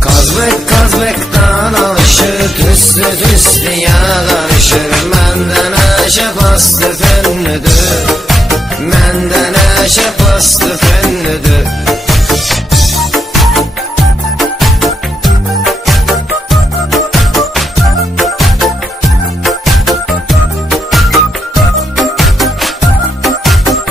Kazmek kazmekten alışır Tüslü tüslüye karışır Menden eşe bastı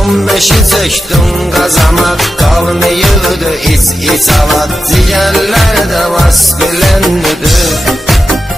On beşi çektim kazamak Kalmıyordu iç iç avat Zigerler vas bilenlidir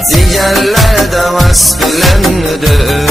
Zigerler de vas bilenlidir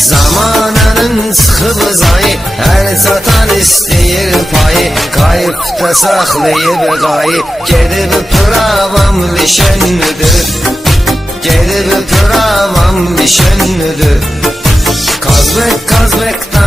Zamanının sıkı zayı Her satan isteyir payı. Kayıp da saklayıp gayı Gedib pravam lişenlidir Gedib pravam lişenlidir Kazbek kazbekten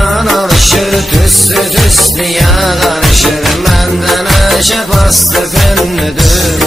alışır Tüslü tüslüye karışır Menden eşe bastı fennidir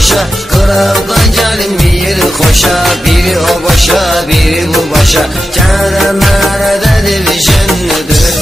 başa. Qıraqdan gəlinmir xoşa Biri o başa, biri bu başa. Kədəmələdə divizyenlidir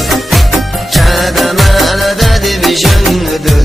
Kədəmələdə divizyenlidir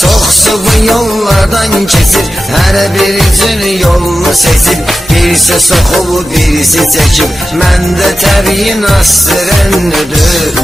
Çox sıvı yollardan keçir Hər birisinin yolunu seçib Birisi soxub, birisi çəkib Məndə təbii nasırənlidir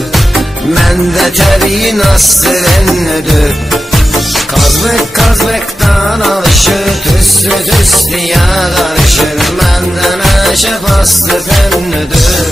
Məndə təbii nasırənlidir Tüslü tüslüye karışır Menden eşe bastı fennidir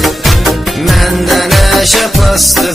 Menden eşe bastı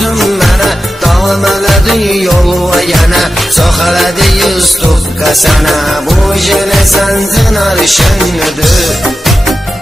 vermiştin mənə Davam elədin yolva yenə Çox elədi yüz tuqqa sənə. Bu yenə səncin arşınlıdır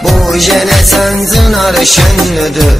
Bu yenə səncin arşınlıdır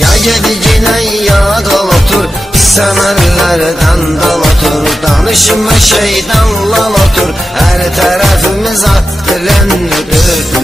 Ya gediginə ya dal otur Pis əməllərdən dal otur. Danışma şeydən lal otur Hər tərəfimiz at dilənlidir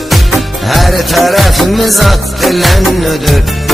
Hər tərəfimiz at dilənlidir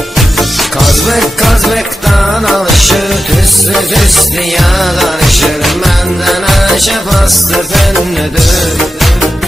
Kazmek kazmekten alışır Tüslü tüslüye karışır Menden eşe bastı fennidir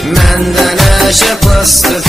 Menden eşe bastı